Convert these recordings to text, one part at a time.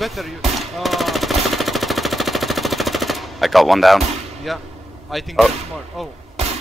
better. You. Uh, I got one down. yeah. I think Oh. there's more. Oh,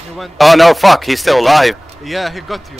he went. Oh no, fuck, he's still alive. Yeah, he got you.